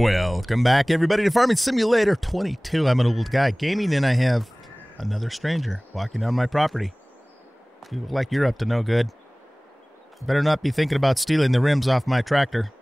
Welcome back, everybody, to Farming Simulator 22. I'm an old guy gaming, and I have another stranger walking on my property. You look like you're up to no good. Better not be thinking about stealing the rims off my tractor.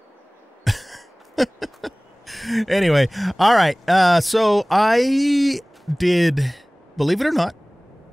anyway, all right. Uh, so I did, believe it or not,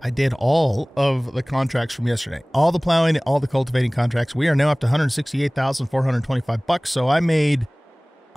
I did all of the contracts from yesterday. All the plowing, all the cultivating contracts. We are now up to 168,425 bucks. So I made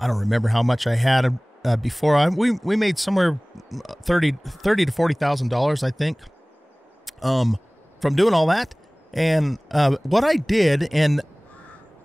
I don't remember how much I had uh, before. I we we made somewhere 30, 30 to forty thousand dollars, I think, um, from doing all that. And uh, what I did, and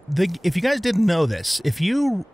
the if you guys didn't know this, if you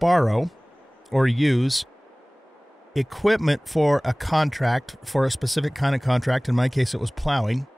borrow or use equipment for a contract for a specific kind of contract, in my case it was plowing,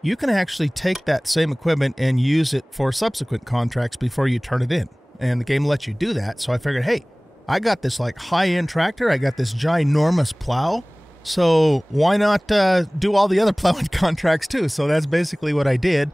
you can actually take that same equipment and use it for subsequent contracts before you turn it in and the game lets you do that. So I figured, hey, I got this like high end tractor, I got this ginormous plow. So why not uh, do all the other plowing contracts too? So that's basically what I did.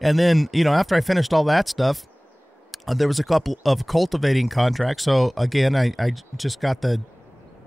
And then, you know, after I finished all that stuff, uh, there was a couple of cultivating contracts. So again, I, I just got the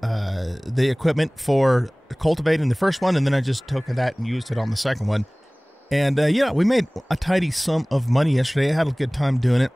uh, the equipment for cultivating the first one, and then I just took that and used it on the second one. And uh, yeah, we made a tidy sum of money yesterday. I had a good time doing it.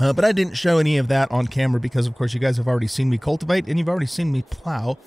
Uh, but I didn't show any of that on camera because, of course, you guys have already seen me cultivate and you've already seen me plow.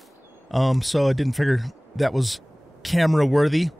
Um, so I didn't figure that was camera worthy.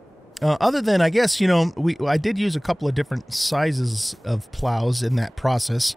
Uh, other than, I guess, you know, we I did use a couple of different sizes of plows in that process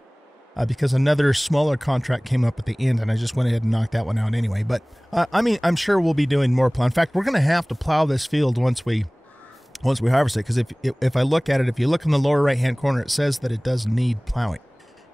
uh, because another smaller contract came up at the end and I just went ahead and knocked that one out anyway. But, uh, I mean, I'm sure we'll be doing more plow. In fact, we're going to have to plow this field once we once we harvest it because if, if I look at it, if you look in the lower right-hand corner, it says that it does need plowing.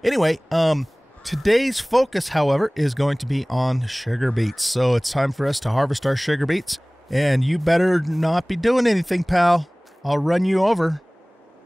Anyway, um, today's focus, however, is going to be on sugar beets. So it's time for us to harvest our sugar beets. And you better not be doing anything, pal. I'll run you over.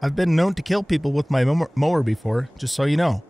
I've been known to kill people with my mower before, just so you know.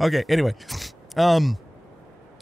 okay, anyway. Um,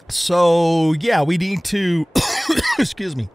so, yeah, we need to... excuse me.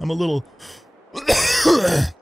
I'm a little... a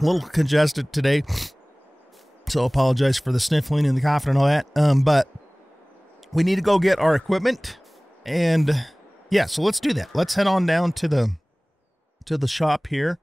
little congested today. So apologize for the sniffling and the coughing and all that. Um, but we need to go get our equipment. And yeah, so let's do that. Let's head on down to the to the shop here.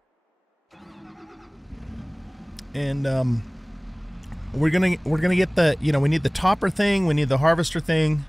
And um we're gonna we're gonna get the you know we need the topper thing we need the harvester thing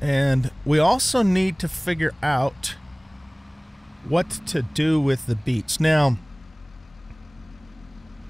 and we also need to figure out what to do with the beets now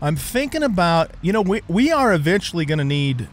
I'm thinking about, you know, we, we are eventually going to need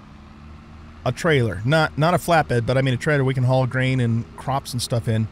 a trailer. Not not a flatbed, but I mean a trailer we can haul grain and crops and stuff in.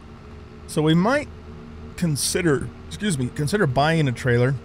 So we might consider, excuse me, consider buying a trailer.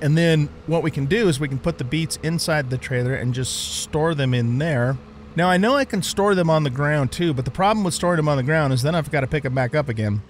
And then what we can do is we can put the beets inside the trailer and just store them in there. Now I know I can store them on the ground too, but the problem with storing them on the ground is then I've got to pick them back up again.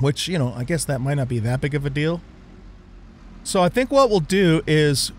Which, you know, I guess that might not be that big of a deal. So I think what we'll do is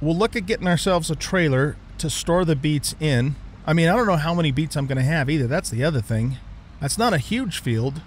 we'll look at getting ourselves a trailer to store the beets in. I mean, I don't know how many beets I'm going to have either. That's the other thing. That's not a huge field.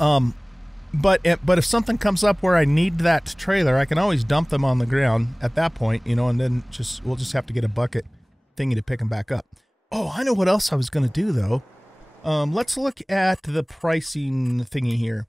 Um, but but if something comes up where I need that trailer, I can always dump them on the ground at that point, you know, and then just we'll just have to get a bucket thingy to pick them back up. Oh, I know what else I was going to do though. Um, let's look at the pricing thingy here.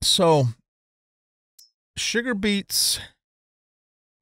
So, sugar beets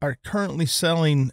are currently selling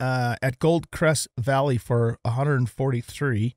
uh, at Goldcrest Valley for 143.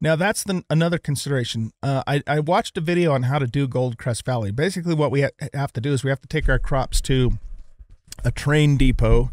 Now that's the, another consideration. Uh, I, I watched a video on how to do Goldcrest Valley. Basically, what we ha have to do is we have to take our crops to a train depot,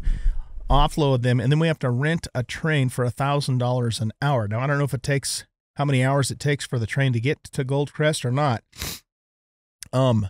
offload them, and then we have to rent a train for a thousand dollars an hour. Now I don't know if it takes how many hours it takes for the train to get to Goldcrest or not. Um,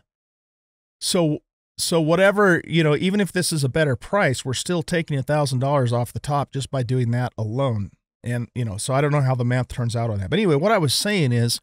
so so whatever you know, even if this is a better price, we're still taking a thousand dollars off the top just by doing that alone. And you know, so I don't know how the math turns out on that. But anyway, what I was saying is,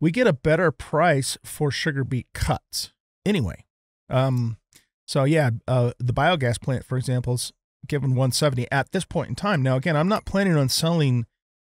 we get a better price for sugar beet cuts. Anyway, um, so yeah, uh, the biogas plant, for example, is given 170 at this point in time. Now, again, I'm not planning on selling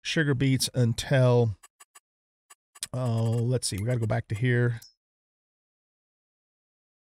sugar beets until, oh, let's see, we got to go back to here.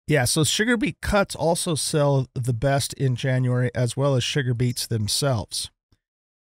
Yeah, so sugar beet cuts also sell the best in January as well as sugar beets themselves.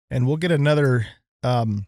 And we'll get another um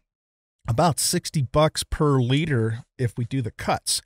about 60 bucks per liter if we do the cuts.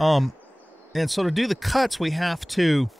Um and so to do the cuts we have to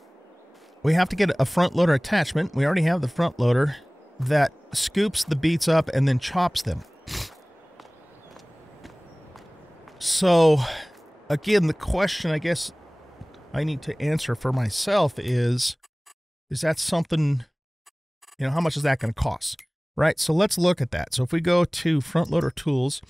we have to get a front loader attachment. We already have the front loader that scoops the beets up and then chops them. So again, the question I guess I need to answer for myself is, is that something, you know, how much is that going to cost? Right. So let's look at that. So if we go to front loader tools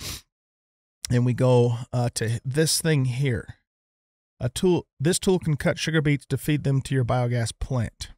and we go uh, to this thing here, a tool, this tool can cut sugar beets to feed them to your biogas plant.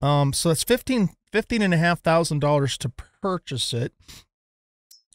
Um, so that's 15, 15 and a half thousand dollars to purchase it.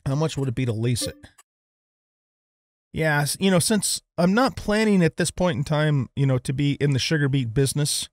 How much would it be to lease it? Yeah, you know, since I'm not planning at this point in time, you know, to be in the sugar beet business,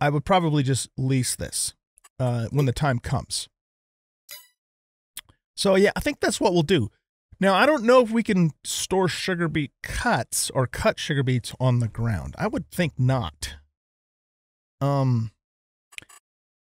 I would probably just lease this uh, when the time comes. So yeah, I think that's what we'll do. Now, I don't know if we can store sugar beet cuts or cut sugar beets on the ground. I would think not. Um,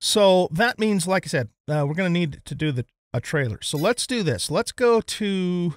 so that means, like I said, uh, we're going to need to do the a trailer. So let's do this. Let's go to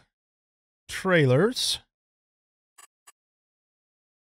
trailers.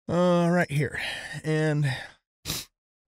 Uh, right here. And,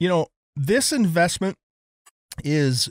you know, this investment is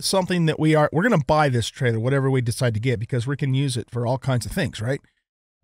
something that we are, we're going to buy this trailer, whatever we decide to get, because we can use it for all kinds of things, right?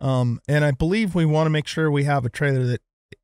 Um, and I believe we want to make sure we have a trailer that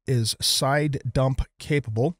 is side dump capable.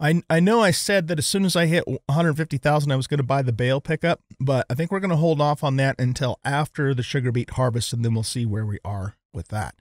I I know I said that as soon as I hit 150,000 I was going to buy the bale pickup, but I think we're going to hold off on that until after the sugar beet harvest and then we'll see where we are with that.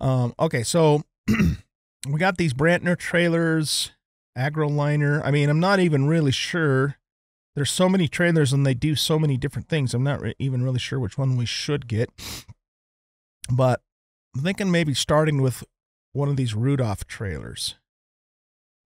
Um okay, so we got these Brantner trailers, AgroLiner. I mean, I'm not even really sure. There's so many trailers and they do so many different things. I'm not re even really sure which one we should get. But I'm thinking maybe starting with one of these Rudolph trailers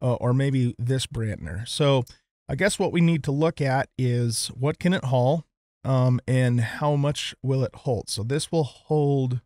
uh, or maybe this Brantner. So I guess what we need to look at is what can it haul um, and how much will it hold. So this will hold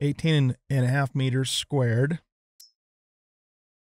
18 and a half meters squared.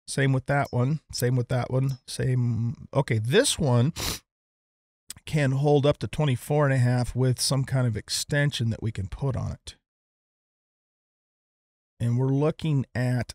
Same with that one. Same with that one. Same. Okay, this one can hold up to 24 and a half with some kind of extension that we can put on it. And we're looking at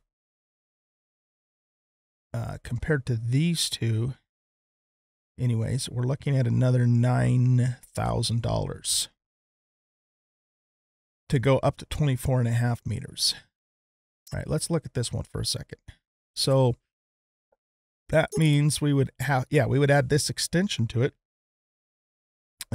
uh, compared to these two, anyways, we're looking at another $9,000 to go up to 24 and a half meters. All right, let's look at this one for a second. So that means we would have, yeah, we would add this extension to it.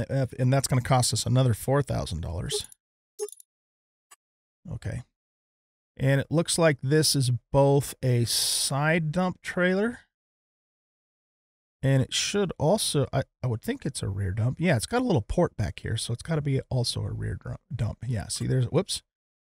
And that's going to cost us another $4,000. Okay. And it looks like this is both a side dump trailer. And it should also, I, I would think it's a rear dump. Yeah, it's got a little port back here. So it's got to be also a rear dump. Yeah, see, there's, whoops,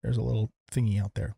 there's a little thingy out there.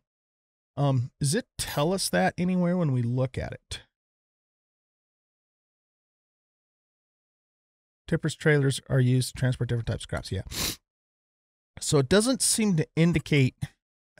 Um, does it tell us that anywhere when we look at it? Tippers trailers are used to transport different types of crops. Yeah. So it doesn't seem to indicate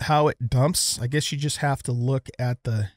how it dumps, I guess you just have to look at the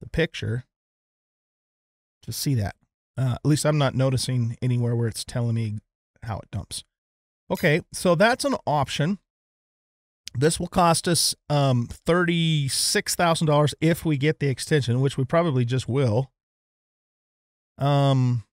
the picture to see that. Uh, at least I'm not noticing anywhere where it's telling me how it dumps. Okay, so that's an option. This will cost us um, $36,000 if we get the extension, which we probably just will. Um,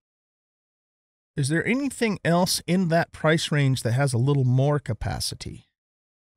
is there anything else in that price range that has a little more capacity?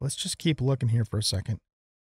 Let's just keep looking here for a second.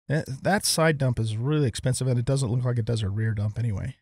That side dump is really expensive and it doesn't look like it does a rear dump anyway.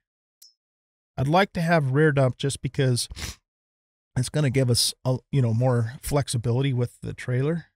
I'd like to have rear dump just because it's going to give us, a, you know, more flexibility with the trailer.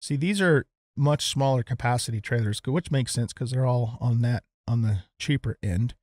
See, these are much smaller capacity trailers, which makes sense because they're all on that, on the cheaper end.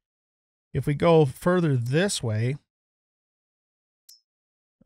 If we go further this way,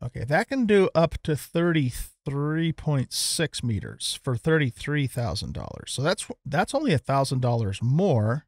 Okay, that can do up to 33.6 meters for $33,000. So that's that's only $1,000 more.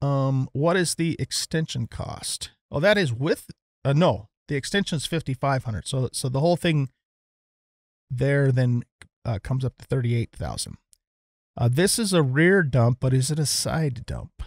Um what is the extension cost? Oh, that is with uh, no, the extension is 5500. So so the whole thing there then uh, comes up to 38,000. Uh, this is a rear dump, but is it a side dump?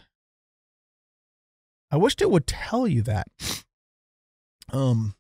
I wished it would tell you that. Um,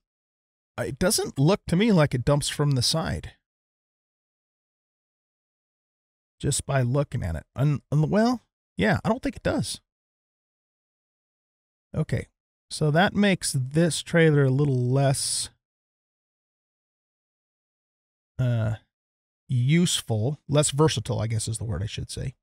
it doesn't look to me like it dumps from the side. Just by looking at it. And, and well, yeah, I don't think it does. Okay, so that makes this trailer a little less uh, useful, less versatile, I guess is the word I should say.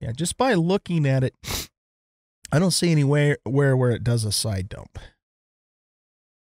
Yeah, just by looking at it, I don't see anywhere where where it does a side dump.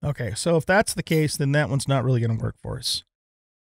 Okay, so if that's the case, then that one's not really going to work for us.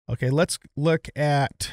Okay, let's look at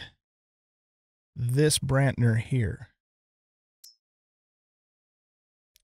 this Brantner here.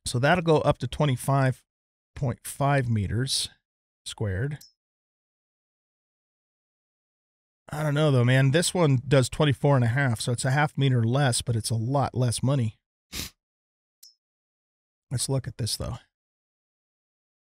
So that'll go up to 25.5 meters squared. I don't know though, man. This one does 24 and a half, so it's a half meter less, but it's a lot less money. Let's look at this though.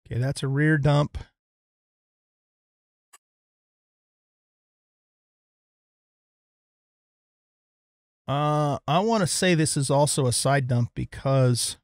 Okay, that's a rear dump. Uh, I want to say this is also a side dump because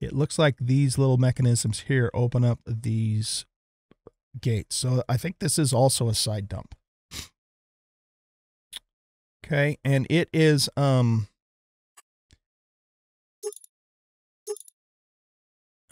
it looks like these little mechanisms here open up these gates. So I think this is also a side dump. Okay, and it is um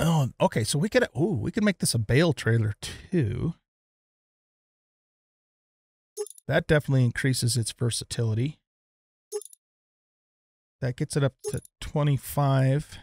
Oh, okay, so we could oh, we could make this a bale trailer too. That definitely increases its versatility. That gets it up to 25.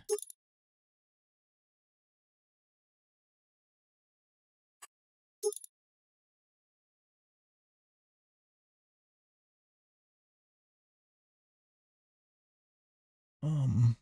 Um,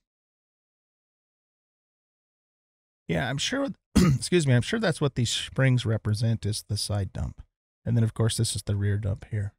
yeah, I'm sure, excuse me, I'm sure that's what these springs represent is the side dump. And then, of course, this is the rear dump here.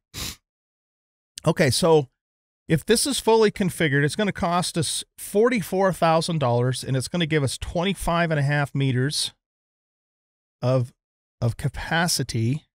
Okay, so if this is fully configured, it's going to cost us $44,000 and it's going to give us 25 and a half meters of, of capacity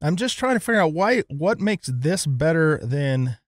I'm just trying to figure out why what makes this better than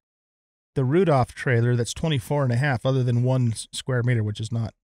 the Rudolph trailer that's 24 and a half other than one square meter, which is not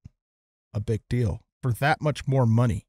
a big deal for that much more money.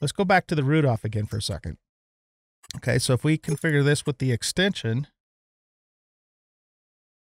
Let's go back to the Rudolph again for a second. Okay, so if we configure this with the extension,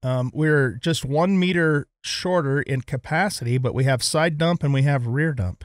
um, we're just one meter shorter in capacity, but we have side dump and we have rear dump.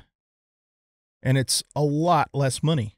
And it's a lot less money.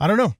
I don't know.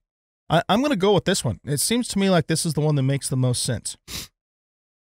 I, am going to go with this one. It seems to me like this is the one that makes the most sense.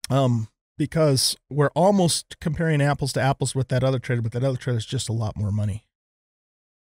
Um, because we're almost comparing apples to apples with that other trader, but that other trader is just a lot more money.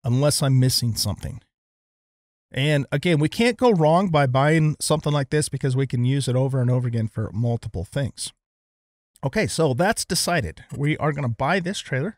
Unless I'm missing something. And again, we can't go wrong by buying something like this because we can use it over and over again for multiple things. Okay, so that's decided. We are going to buy this trailer.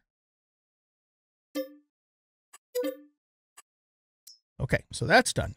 Okay, so that's done.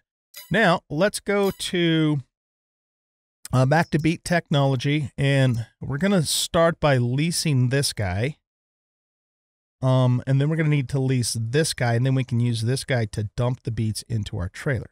Now, let's go to uh, back to Beet Technology, and we're going to start by leasing this guy. Um, and then we're going to need to lease this guy, and then we can use this guy to dump the beets into our trailer.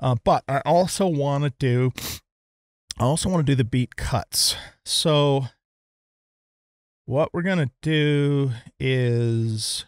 Uh, but I also want to do, I also want to do the beet cuts. So what we're going to do is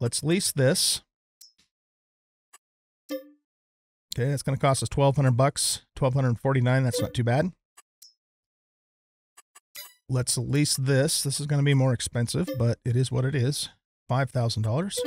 let's lease this. Okay, that's going to cost us 1200 bucks, 1249. That's not too bad. Let's lease this. This is going to be more expensive, but it is what it is. $5,000.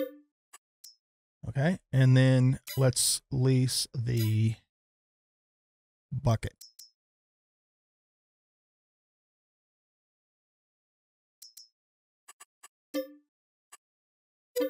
Okay, and then let's lease the bucket.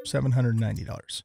$790.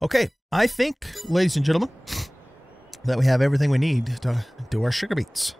Okay, I think, ladies and gentlemen, that we have everything we need to do our sugar beets.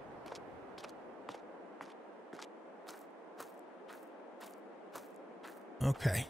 Okay.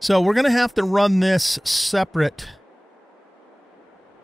So we're going to have to run this separate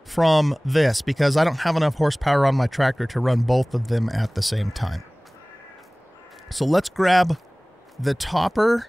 from this because I don't have enough horsepower on my tractor to run both of them at the same time. So let's grab the topper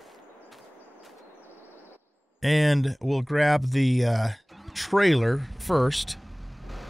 And we'll grab the uh, trailer first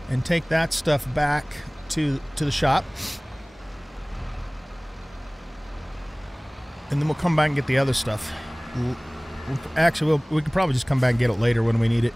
and take that stuff back to to the shop. And then we'll come back and get the other stuff. Actually, we'll, we can probably just come back and get it later when we need it,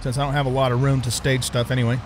since I don't have a lot of room to stage stuff anyway.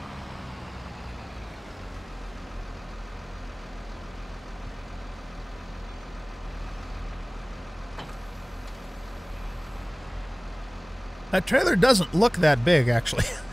That trailer doesn't look that big, actually.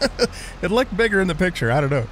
it looked bigger in the picture. I don't know.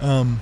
Um,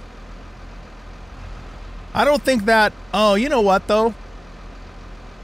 I don't think that. Oh, you know what though?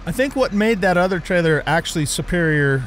I think what made that other trailer actually superior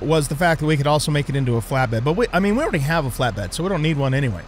was the fact that we could also make it into a flatbed. But we, I mean, we already have a flatbed, so we don't need one anyway.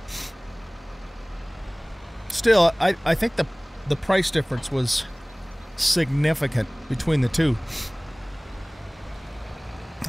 Still, I, I think the the price difference was significant between the two.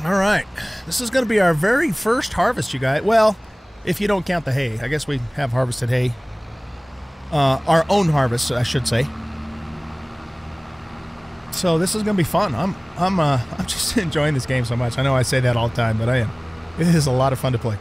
All right, this is going to be our very first harvest, you guys. Well, if you don't count the hay, I guess we have harvested hay. Uh, our own harvest, I should say. So this is going to be fun. I'm I'm uh, I'm just enjoying this game so much. I know I say that all the time, but I am. It is a lot of fun to play.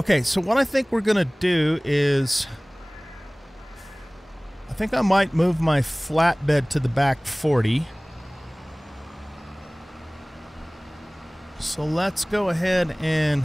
Okay, so what I think we're going to do is... I think I might move my flatbed to the back 40. So let's go ahead and...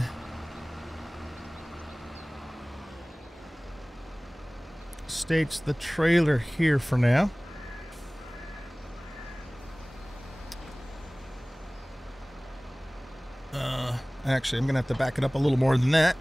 stage the trailer here for now. Uh, Actually, I'm going to have to back it up a little more than that.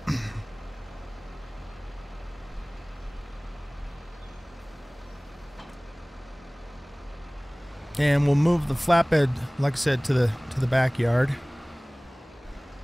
and we'll move the flatbed, like I said, to the to the backyard,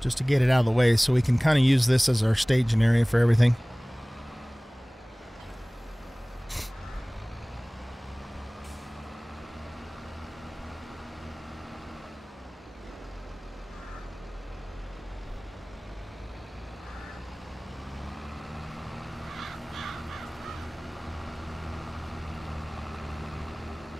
just to get it out of the way, so we can kind of use this as our staging area for everything.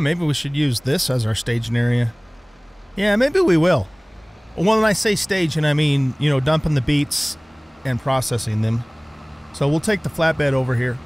Yeah, maybe we should use this as our staging area. Yeah, maybe we will. Well, when I say staging, I mean, you know, dumping the beets and processing them. So we'll take the flatbed over here.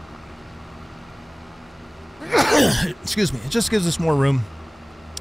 Excuse me. It just gives us more room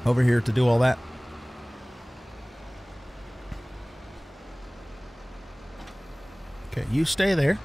over here to do all that. Okay, you stay there.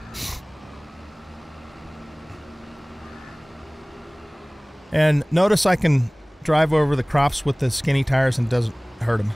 And notice I can drive over the crops with the skinny tires and doesn't hurt them.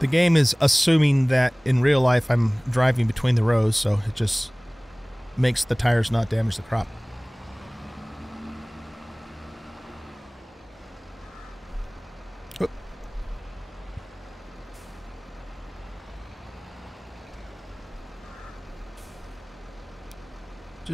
The game is assuming that in real life I'm driving between the rows, so it just makes the tires not damage the crop.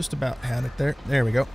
Just about had it there. There we go.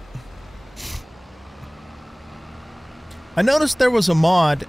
I noticed there was a mod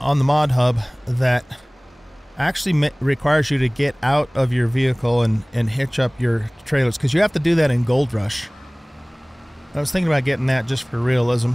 on the mod hub that actually requires you to get out of your vehicle and, and hitch up your trailers because you have to do that in Gold Rush. I was thinking about getting that just for realism.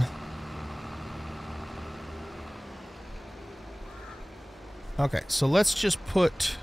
Okay, so let's just put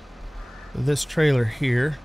this trailer here.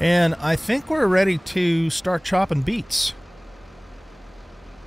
And I think we're ready to start chopping beets.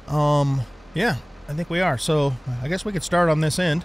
Um, yeah, I think we are. So I guess we could start on this end.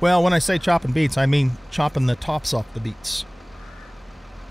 Well, when I say chopping beets, I mean chopping the tops off the beets.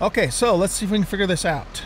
Okay, so let's see if we can figure this out.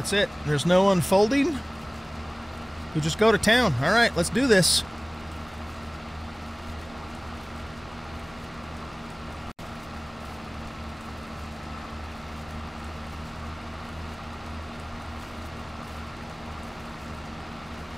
That's it. There's no unfolding. We just go to town. All right, let's do this.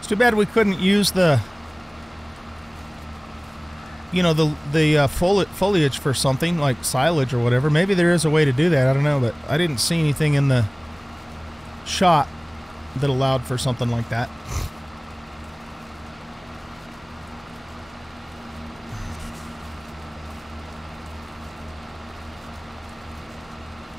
It's too bad we couldn't use the, you know, the the uh, foliage for something like silage or whatever. Maybe there is a way to do that. I don't know, but I didn't see anything in the shot that allowed for something like that.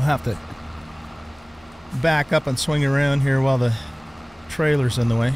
We'll have to back up and swing around here while the trailer's in the way.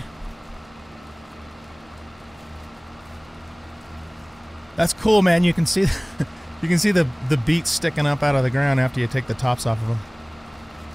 That's cool, man. You can see you can see the the beets sticking up out of the ground after you take the tops off of them.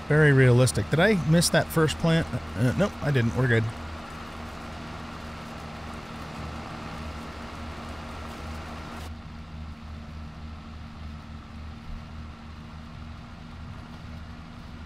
Very realistic. Did I miss that first plant? Uh, nope, I didn't. We're good.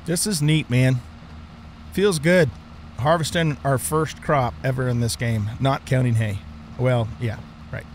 This is neat, man. Feels good. Harvesting our first crop ever in this game, not counting hay. Well, yeah, right.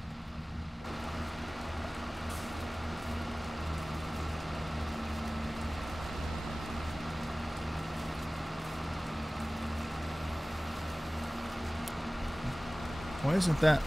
Why isn't that?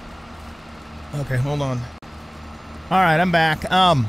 Okay, hold on. All right, I'm back. Um,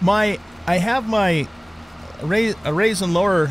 my I have my raise, a raise and lower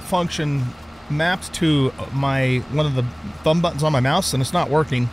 function mapped to my one of the thumb buttons on my mouse, and it's not working.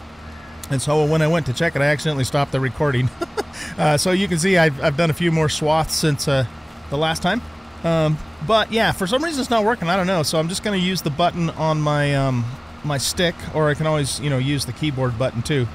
And so when I went to check it, I accidentally stopped the recording. uh, so you can see I've, I've done a few more swaths since uh, the last time. Um, but yeah, for some reason it's not working. I don't know. So I'm just going to use the button on my um, my stick, or I can always you know use the keyboard button too.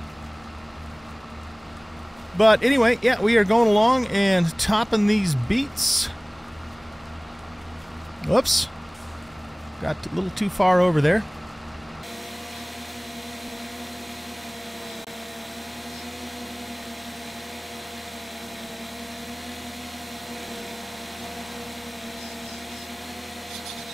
But anyway, yeah, we are going along and topping these beets. Whoops. Got a little too far over there.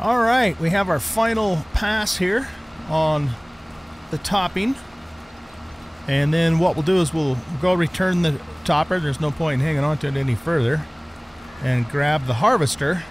All right, we have our final pass here on the topping. And then what we'll do is we'll go return the topper. There's no point in hanging on to it any further. And grab the harvester,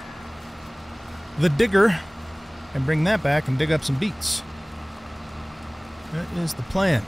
the digger, and bring that back and dig up some beets. That is the plan.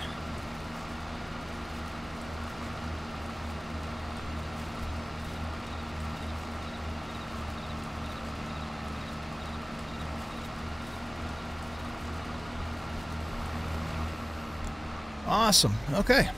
Awesome. Okay.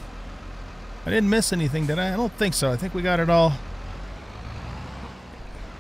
I didn't miss anything, did I? I don't think so. I think we got it all.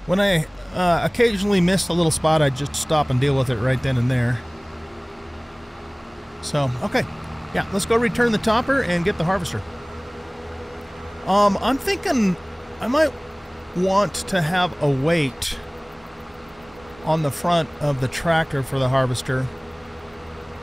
When I uh, occasionally miss a little spot, I just stop and deal with it right then and there. So, okay. Yeah, let's go return the topper and get the harvester. Um, I'm thinking I might want to have a weight on the front of the tractor for the harvester.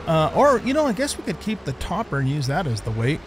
Uh, or, you know, I guess we could keep the topper and use that as the weight,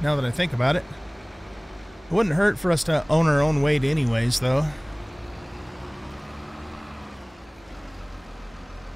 now that I think about it. It wouldn't hurt for us to own our own weight anyways, though.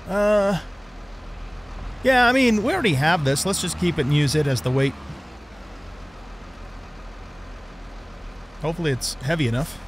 Uh, yeah, I mean, we already have this. Let's just keep it and use it as the weight. Hopefully it's heavy enough.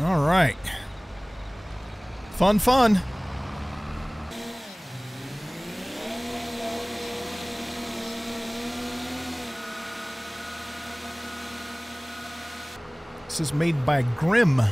All right. Fun, fun. This is made by Grimme.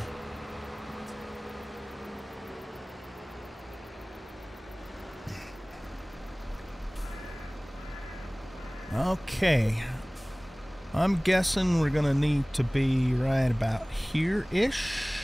Okay. I'm guessing we're going to need to be right about here-ish.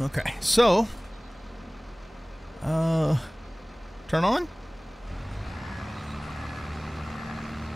Okay, so... Uh... Turn on?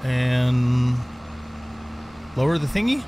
And... Lower the thingy?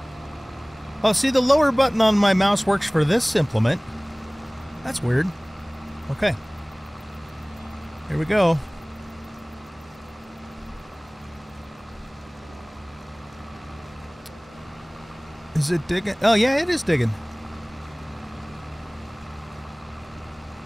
Oh, see, the lower button on my mouse works for this implement. That's weird. Okay. Here we go. Is it digging? Oh, yeah, it is digging.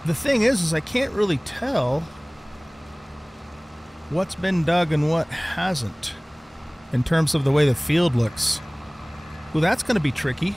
The thing is, is I can't really tell what's been dug and what hasn't in terms of the way the field looks. Well, that's going to be tricky.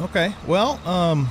Okay, well, um,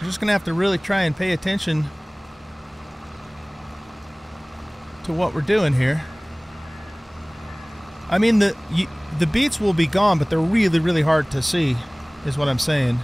we're just going to have to really try and pay attention to what we're doing here. I mean, the you, the beets will be gone, but they're really, really hard to see, is what I'm saying.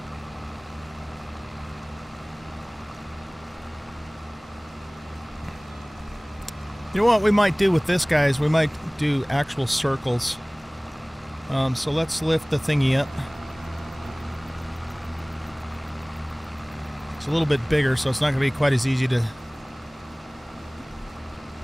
You know what we might do with this, guys? We might do actual circles. Um, so let's lift the thingy up. It's a little bit bigger, so it's not going to be quite as easy to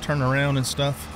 turn around and stuff.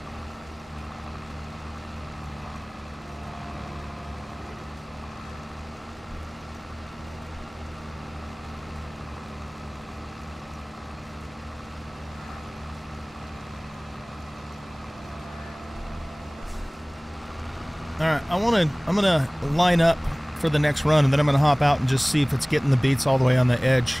All to. I'm gonna line up for the next run, and then I'm gonna hop out and just see if it's getting the beets all the way on the edge.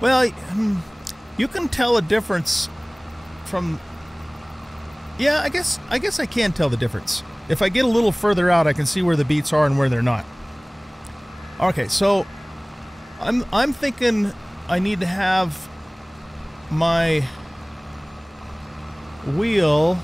Well, hmm, you can tell a difference from. Yeah, I guess I guess I can tell the difference. If I get a little further out, I can see where the beets are and where they're not. Okay, so I'm I'm thinking I need to have my wheel.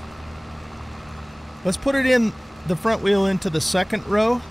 Let's put it in the front wheel into the second row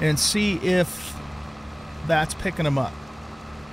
and see if that's picking them up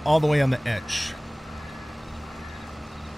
all the way on the edge.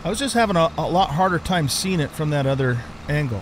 I was just having a, a lot harder time seeing it from that other angle.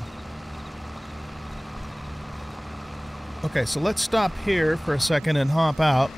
Okay, so let's stop here for a second and hop out.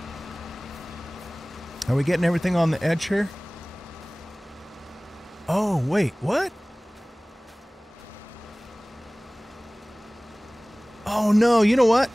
Are we getting everything on the edge here? Oh, wait, what? Oh no, you know what?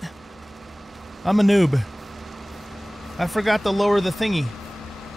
I'm a noob. I forgot to lower the thingy.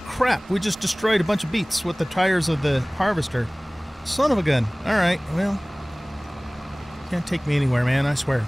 Crap, we just destroyed a bunch of beets with the tires of the harvester. Son of a gun. Alright, well. Can't take me anywhere, man, I swear.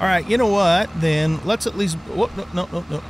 Alright, you know what? Then let's at least... Whoop, no, no, no, no.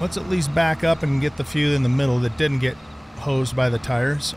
Let's at least back up and get the few in the middle that didn't get hosed by the tires.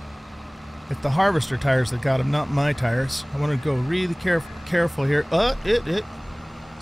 It's the harvester tires that got them, not my tires. I want to go really caref careful here. Uh, it, it.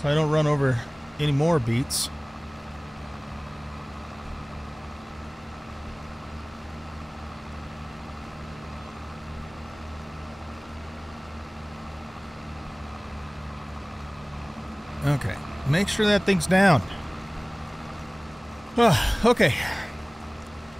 So I don't run over any more beets. Okay, make sure that thing's down. Oh, okay.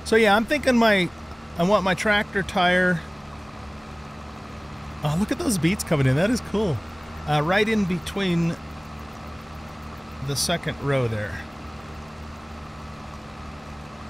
So yeah, I'm thinking my, I want my tractor tire. Oh, look at those beets coming in. That is cool. Uh, right in between the second row there.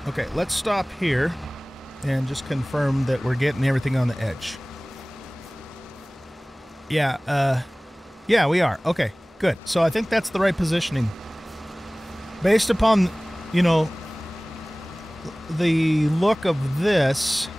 Okay, let's stop here and just confirm that we're getting everything on the edge. Yeah, uh, yeah, we are. Okay, good. So I think that's the right positioning. Based upon, you know, the look of this,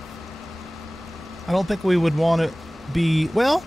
I don't think we would want to be, well,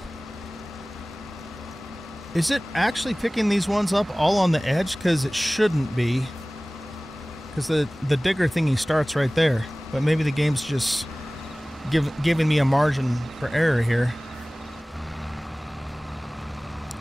is it actually picking these ones up all on the edge? Because it shouldn't be. Because the, the digger thingy starts right there. But maybe the game's just give, giving me a margin for error here.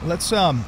Let's um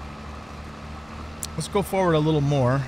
let's go forward a little more.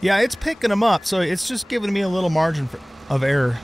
Yeah, it's picking them up, so it's just giving me a little margin for, of error.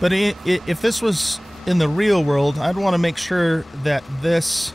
But i i if this was in the real world, I'd want to make sure that this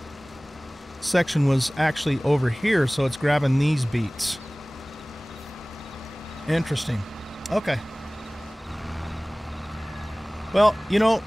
section was actually over here, so it's grabbing these beets. Interesting. Okay. Well, you know,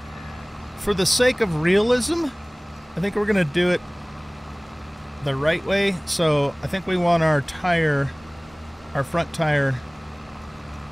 for the sake of realism, I think we're going to do it the right way. So I think we want our tire, our front tire,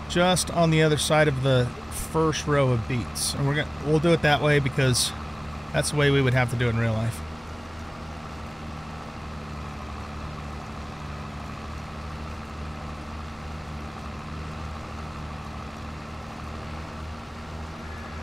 just on the other side of the first row of beets. And we're gonna we'll do it that way because that's the way we would have to do it in real life.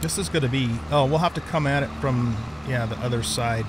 This is going to be... Oh, we'll have to come at it from, yeah, the other side.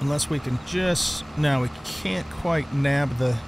Unless we can just... No, we can't quite nab the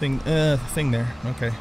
thing, uh, thing there. Okay.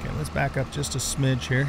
Okay, let's back up just a smidge here.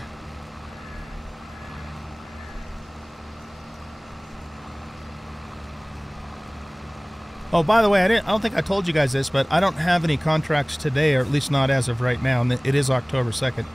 Oh, by the way, I didn't. I don't think I told you guys this, but I don't have any contracts today, or at least not as of right now. And it is October second,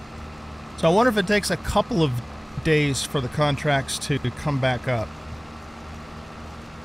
so I wonder if it takes a couple of days for the contracts to come back up,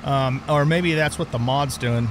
um, or maybe that's what the mod's doing,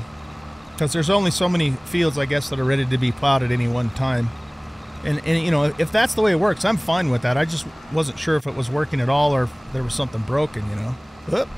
because there's only so many fields, I guess, that are ready to be plowed at any one time. And, and you know, if that's the way it works, I'm fine with that. I just wasn't sure if it was working at all or if there was something broken, you know. Oop.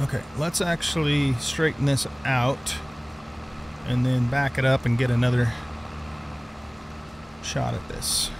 Okay, let's actually straighten this out and then back it up and get another shot at this.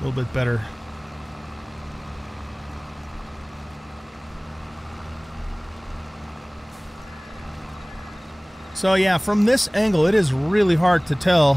A little bit better. So yeah, from this angle, it is really hard to tell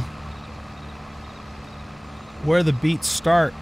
where the beets start,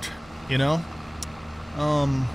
you know? Um,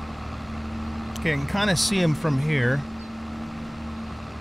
Okay, I can kind of see them from here.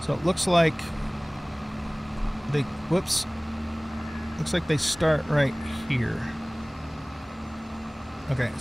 So it looks like they, whoops, looks like they start right here. Okay,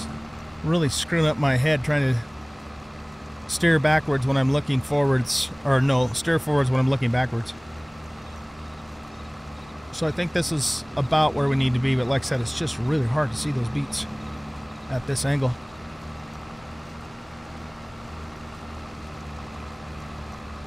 really screwing up my head trying to steer backwards when I'm looking forwards, or no, steer forwards when I'm looking backwards. So I think this is about where we need to be, but like I said, it's just really hard to see those beets at this angle.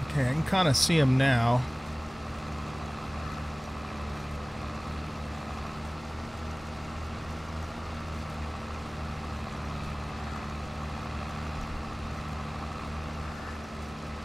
Okay, I can kind of see them now.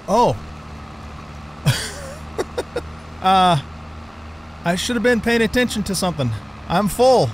Oh. uh, I should have been paying attention to something. I'm full.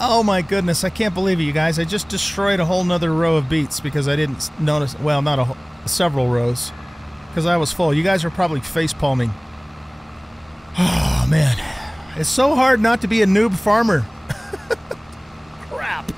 Oh my goodness, I can't believe it, you guys. I just destroyed a whole nother row of beets because I didn't notice. Well, not a several rows because I was full. You guys are probably face palming. Oh man, it's so hard not to be a noob farmer. Crap.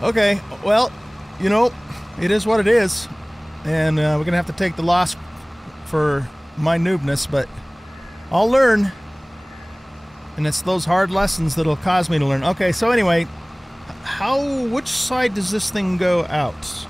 Okay, well, you know, it is what it is, and uh, we're gonna have to take the loss for my noobness, but I'll learn. And it's those hard lessons that'll cause me to learn. Okay, so anyway, how, which side does this thing go out?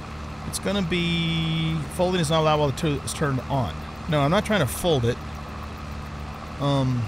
It's going to be... Folding is not allowed while the is turned on. No, I'm not trying to fold it. Um...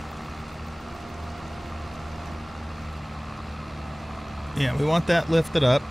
Yeah, we want that lifted up.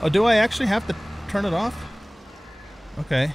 Oh, do I actually have to turn it off? Okay.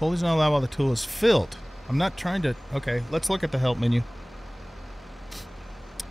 Is not allowed while the tool is filled. I'm not trying to... Okay, let's look at the help menu.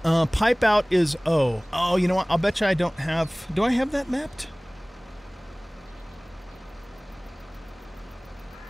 Uh, pipe out is O. Oh, you know what? I'll bet you I don't have... Do I have that mapped?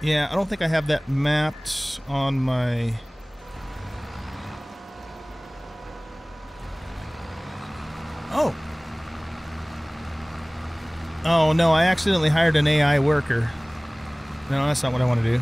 Yeah, I don't think I have that mapped on my... Oh. Oh, no, I accidentally hired an AI worker. No, that's not what I want to do.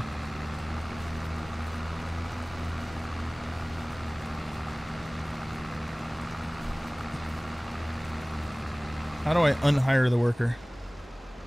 How do I unhire the worker?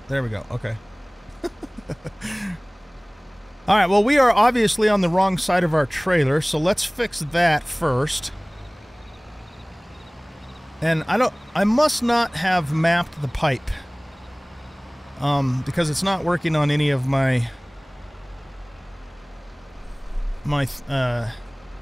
There we go. Okay. All right, well, we are obviously on the wrong side of our trailer, so let's fix that first. And I don't, I must not have mapped the pipe. Um, because it's not working on any of my, my, uh,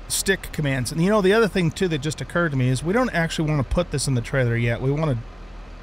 stick commands. And you know, the other thing too that just occurred to me is we don't actually want to put this in the trailer yet. We want to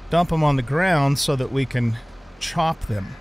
dump them on the ground so that we can chop them.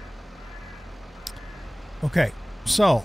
Okay, so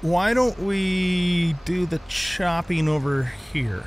why don't we do the chopping over here?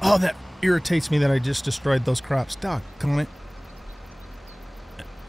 Oh, that irritates me that I just destroyed those crops. Doc, Doggone it.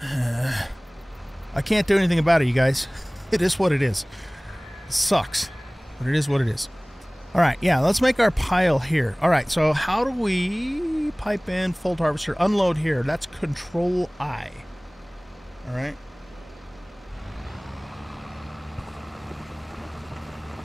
I can't do anything about it, you guys. It is what it is. It sucks, but it is what it is. All right, yeah, let's make our pile here. All right, so how do we pipe in fold harvester, unload here? That's control I. All right.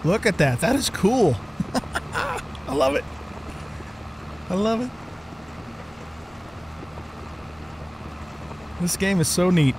Look at that. That is cool. I love it. I love it. This game is so neat.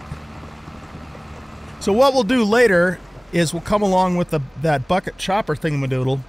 So what we'll do later is we'll come along with the that bucket chopper thingamadoodle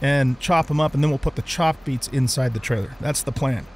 and chop them up, and then we'll put the chop beets inside the trailer. That's the plan.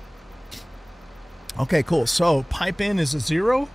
Okay, cool. So pipe in is a zero.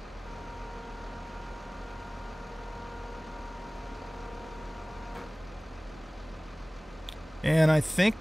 And I think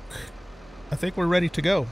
I think we're ready to go.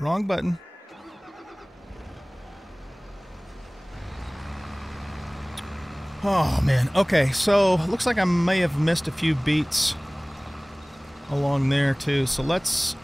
Wrong button. Oh man. Okay, so looks like I may have missed a few beets along there too. So let's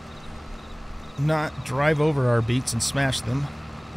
not drive over our beets and smash them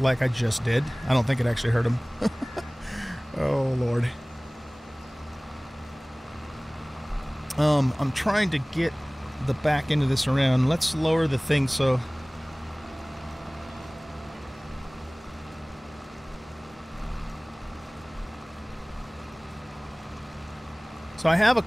like I just did. I don't think it actually hurt them. oh lord. Um, I'm trying to get the back end of this around. Let's lower the thing so I have a,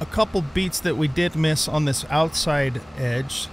a couple beets that we did miss on this outside edge.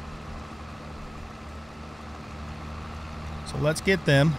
So let's get them.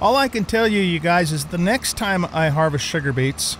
All I can tell you, you guys, is the next time I harvest sugar beets,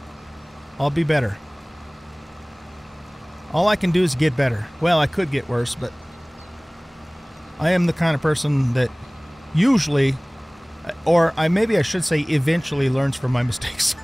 I'll be better. All I can do is get better. Well, I could get worse, but I am the kind of person that usually or I maybe I should say eventually learns from my mistakes.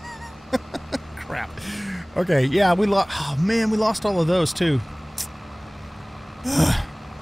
Crap. Okay, yeah, we lost. Oh man, we lost all of those too.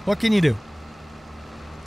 what can you do?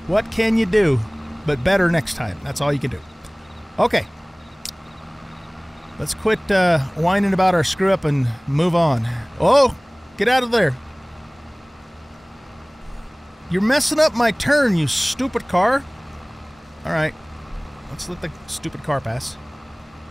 What can you do? But better next time. That's all you can do. Okay. Let's quit uh, whining about our screw up and move on. Oh, get out of there. You're messing up my turn, you stupid car. All right. Let's let the stupid car pass.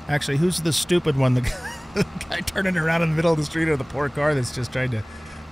Actually, who's the stupid one? The guy turning around in the middle of the street or the poor car that's just trying to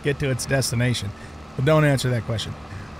get to its destination? But don't answer that question.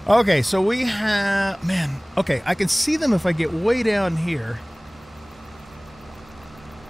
Okay, so we have... Man, okay, I can see them if I get way down here.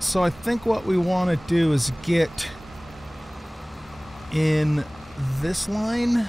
So I think what we want to do is get in this line.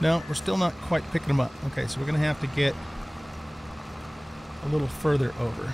No, we're still not quite picking them up. Okay, so we're going to have to get a little further over.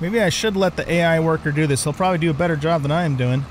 Maybe I should let the AI worker do this. He'll probably do a better job than I am doing.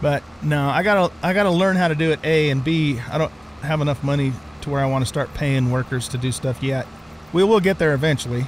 But no, I gotta I gotta learn how to do it. A and B. I don't have enough money to where I want to start paying workers to do stuff yet. We will get there eventually.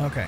Okay.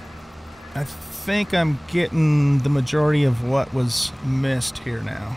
I think I'm getting the majority of what was missed here now.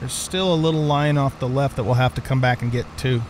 There's still a little line off the left that we'll have to come back and get to.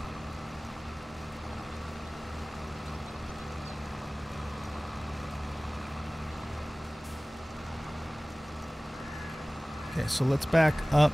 Okay, so let's back up.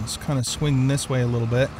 Let's kind of swing this way a little bit.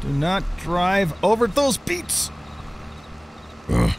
Do not drive over those beets. Ugh.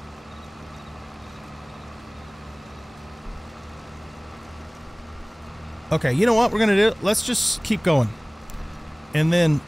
Okay, you know what we're going to do? Let's just keep going. And then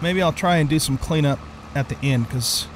maybe I'll try and do some cleanup at the end because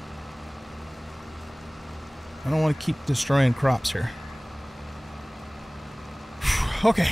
I don't want to keep destroying crops here. okay.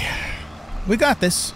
We got this.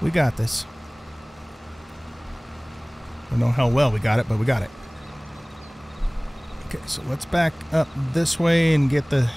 We got this. I don't know how well we got it, but we got it. Okay, so let's back up this way and get the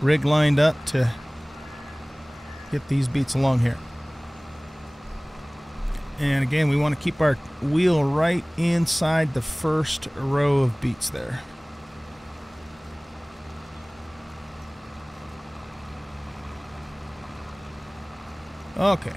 rig lined up to get these beets along here. And again, we want to keep our wheel right inside the first row of beets there. Okay.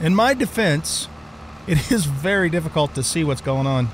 In my defense, it is very difficult to see what's going on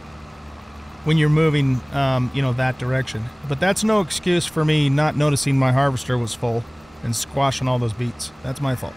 when you're moving, um, you know, that direction. But that's no excuse for me not noticing my harvester was full and squashing all those beets. That's my fault.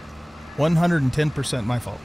110% my fault.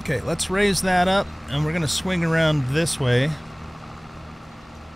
Okay, let's raise that up and we're going to swing around this way.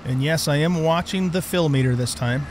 And yes, I am watching the fill meter this time.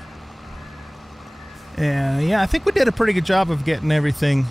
And yeah, I think we did a pretty good job of getting everything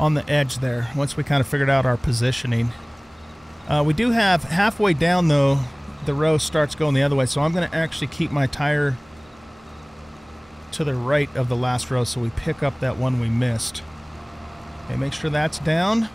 on the edge there once we kind of figured out our positioning. Uh, we do have halfway down though, the row starts going the other way. So I'm going to actually keep my tire to the right of the last row so we pick up that one we missed. Okay, make sure that's down.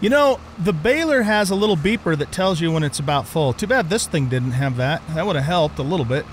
You know, the baler has a little beeper that tells you when it's about full. Too bad this thing didn't have that. That would have helped a little bit.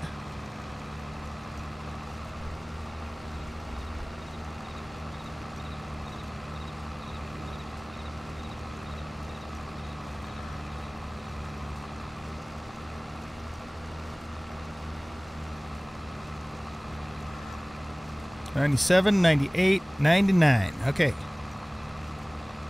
Ninety-seven, ninety-eight, ninety-nine. Okay.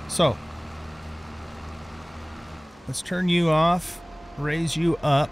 So, Let's turn you off, raise you up.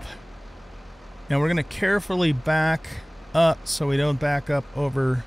Now we're going to carefully back up so we don't back up over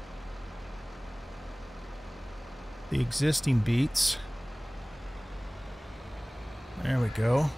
the existing beets. There we go.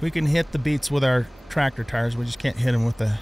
We can hit the beets with our tractor tires. We just can't hit them with the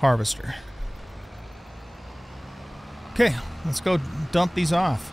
harvester. Okay, let's go dump these off.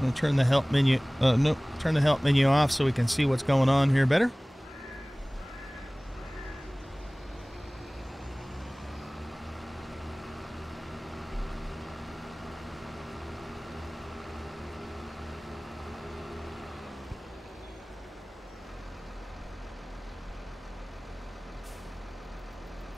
I'm to turn the help menu, uh, no, turn the help menu off so we can see what's going on here better.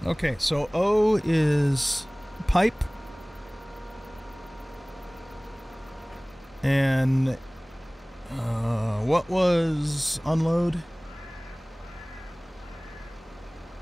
Okay, so O is pipe And uh, what was unload?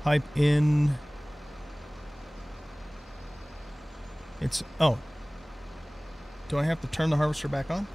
Pipe in. It's oh. Do I have to turn the harvester back on?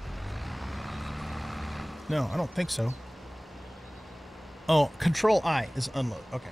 No, I don't think so. Oh, control I is unload. Okay.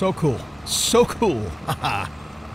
So cool. So cool. I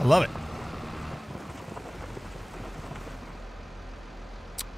love it.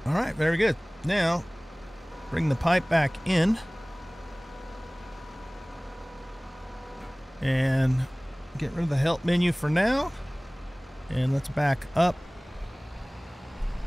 All right, very good. Now, bring the pipe back in. And get rid of the help menu for now. And let's back up.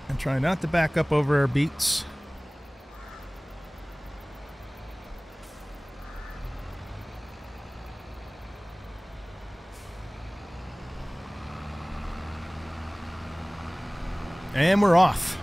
And try not to back up over our beets. And we're off.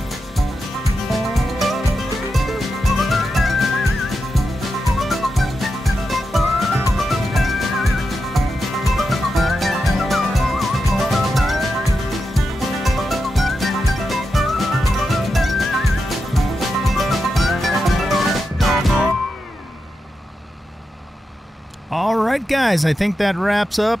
Guys, I think that wraps up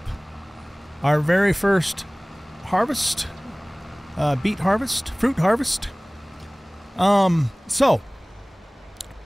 our very first harvest, uh, beet harvest, fruit harvest. Um, so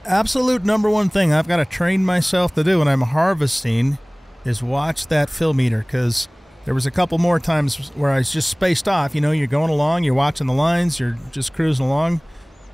absolute number one thing I've got to train myself to do when I'm harvesting is watch that fill meter because there was a couple more times where I was just spaced off. You know, you're going along, you're watching the lines, you're just cruising along,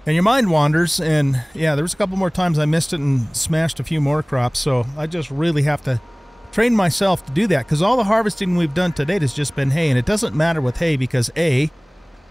and your mind wanders. And yeah, there was a couple more times I missed it and smashed a few more crops. So I just really have to train myself to do that because all the harvesting we've done to date has just been hay, and it doesn't matter with hay because a,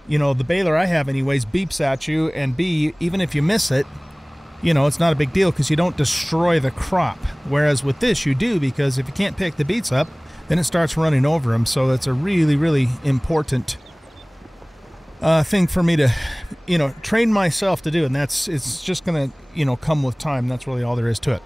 you know, the baler I have anyways beeps at you, and b, even if you miss it, you know, it's not a big deal because you don't destroy the crop. Whereas with this, you do because if you can't pick the beets up, then it starts running over them. So that's a really, really important uh, thing for me to, you know, train myself to do. And that's, it's just going to, you know, come with time. That's really all there is to it.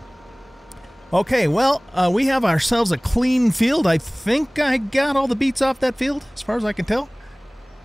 Okay, well, uh, we have ourselves a clean field. I think I got all the beets off that field, as far as I can tell.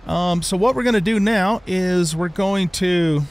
Um, so what we're going to do now is we're going to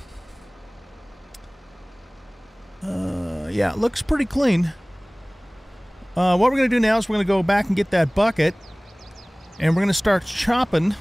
uh, yeah, it looks pretty clean. Uh, what we're going to do now is we're going to go back and get that bucket, and we're going to start chopping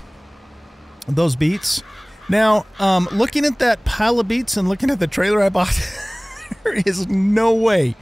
those beets. Now, um, looking at that pile of beets and looking at the trailer I bought, there is no way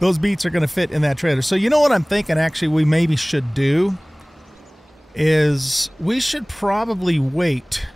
those beets are going to fit in that trailer. So you know what I'm thinking actually we maybe should do is we should probably wait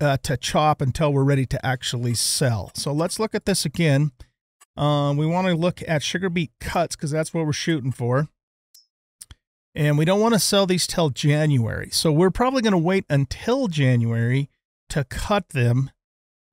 uh, to chop until we're ready to actually sell. So let's look at this again. Um, we want to look at sugar beet cuts because that's what we're shooting for. And we don't want to sell these till January. So we're probably going to wait until January to cut them.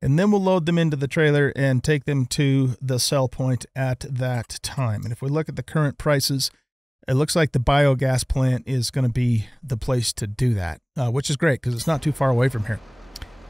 And then we'll load them into the trailer and take them to the sell point at that time. And if we look at the current prices, it looks like the biogas plant is going to be the place to do that, uh, which is great because it's not too far away from here.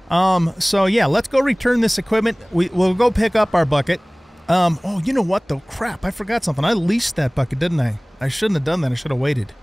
Um, so yeah, let's go return this equipment. We, we'll go pick up our bucket. Um, oh, you know what though? Crap, I forgot something. I leased that bucket, didn't I? I shouldn't have done that. I should have waited.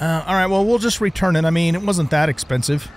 Uh, all right, well, we'll just return it. I mean, it wasn't that expensive.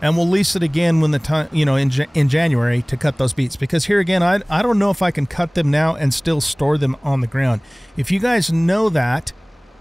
And we'll lease it again when the time, you know, in, in January to cut those beets. Because here again, I, I don't know if I can cut them now and still store them on the ground. If you guys know that,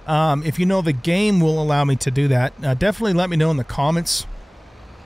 um, if you know the game will allow me to do that, uh, definitely let me know in the comments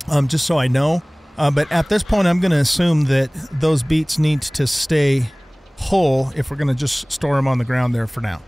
um, just so I know. Uh, but at this point, I'm going to assume that those beets need to stay whole if we're going to just store them on the ground there for now.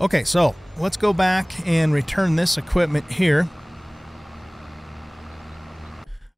Okay, so let's go back and return this equipment here.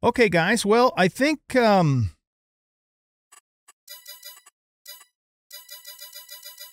Okay, guys. Well, I think... Um,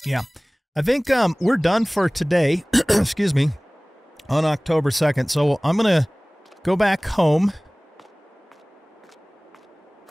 yeah, I think um, we're done for today. excuse me. On October 2nd. So I'm going to go back home.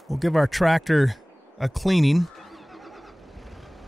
We'll give our tractor a cleaning.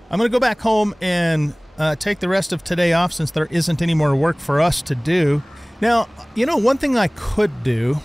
I'm going to go back home and uh, take the rest of today off since there isn't any more work for us to do. Now, you know, one thing I could do,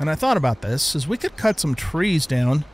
and I thought about this, is we could cut some trees down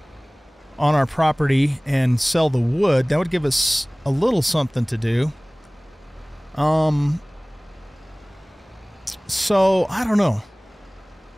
on our property and sell the wood. That would give us a little something to do. Um, so I don't know.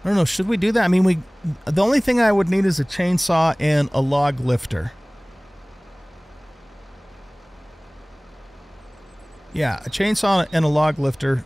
I don't know. Should we do that? I mean, we. The only thing I would need is a chainsaw and a log lifter. Yeah, a chainsaw and a log lifter.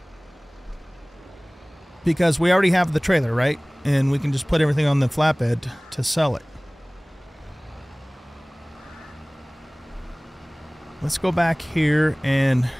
Because we already have the trailer, right? And we can just put everything on the flatbed to sell it. Let's go back here and...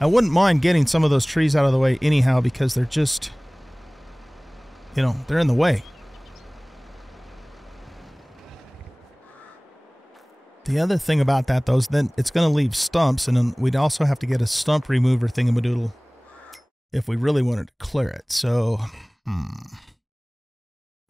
I wouldn't mind getting some of those trees out of the way anyhow because they're just you know, they're in the way. The other thing about that, though, is then it's going to leave stumps, and then we'd also have to get a stump remover thingamadoodle if we really wanted to clear it. So, hmm.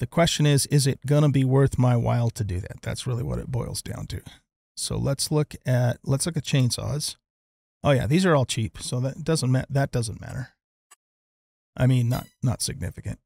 The question is, is it going to be worth my while to do that? That's really what it boils down to. So let's look at let's look at chainsaws. Oh yeah, these are all cheap, so that doesn't ma- that doesn't matter. I mean, not not significant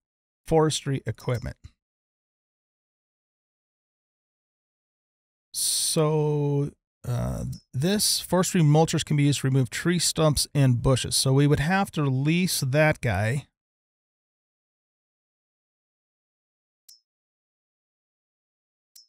forestry equipment. So uh, this forestry mulchers can be used to remove tree stumps and bushes. So we would have to release that guy.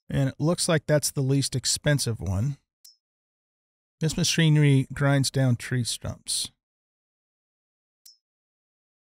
And it looks like that's the least expensive one. This machinery grinds down tree stumps.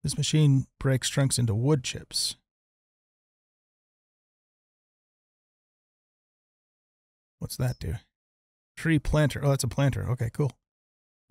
This machine breaks trunks into wood chips. What's that do? Tree planter. Oh, that's a planter. Okay, cool.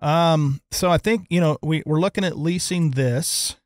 Um, so I think, you know, we, we're looking at leasing this,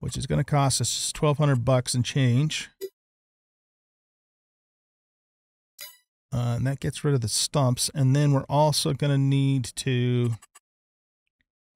which is going to cost us 1200 bucks and change. Uh, and that gets rid of the stumps. And then we're also going to need to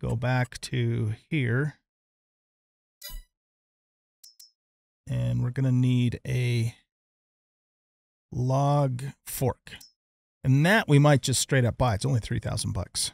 go back to here. And we're going to need a log fork. And that we might just straight up buy. It's only 3000 bucks.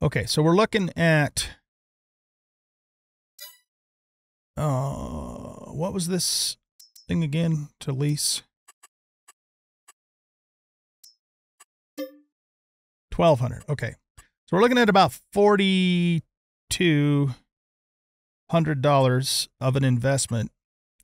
Okay, so we're looking at uh what was this thing again to lease? 1200. Okay. So we're looking at about 42 hundred dollars of an investment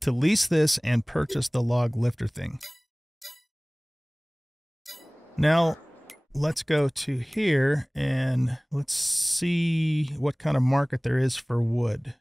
to lease this and purchase the log lifter thing. Now, let's go to here and let's see what kind of market there is for wood.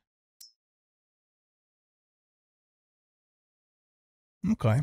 Okay.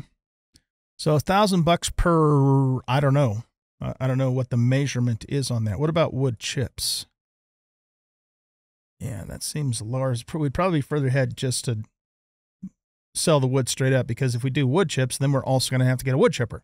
So a thousand bucks per, I don't know. I don't know what the measurement is on that. What about wood chips? Yeah, that seems large. We'd probably be further ahead just to sell the wood straight up because if we do wood chips, then we're also going to have to get a wood chipper.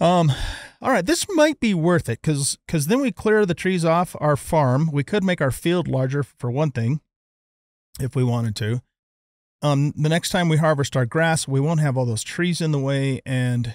Um, all right, this might be worth it because because then we clear the trees off our farm. We could make our field larger for one thing, if we wanted to. Um, the next time we harvest our grass, we won't have all those trees in the way, and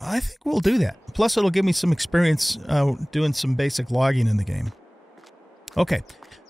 I think we'll do that. Plus, it'll give me some experience uh, doing some basic logging in the game. Okay.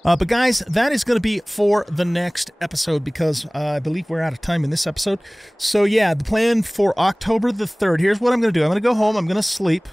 Uh, but guys, that is going to be for the next episode because uh, I believe we're out of time in this episode. So yeah, the plan for October the 3rd, here's what I'm going to do. I'm going to go home, I'm going to sleep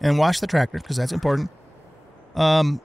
and wash the tractor because that's important. Um,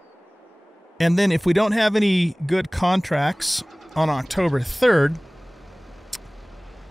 and then if we don't have any good contracts on October 3rd,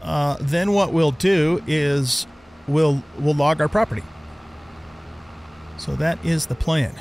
uh, then what we'll do is we'll we'll log our property. So that is the plan.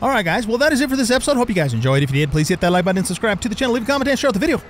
All right, guys. Well, that is it for this episode. Hope you guys enjoyed. If you did, please hit that like button and subscribe to the channel. Leave a comment and share the video.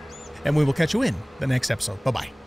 And we will catch you in the next episode. Bye-bye.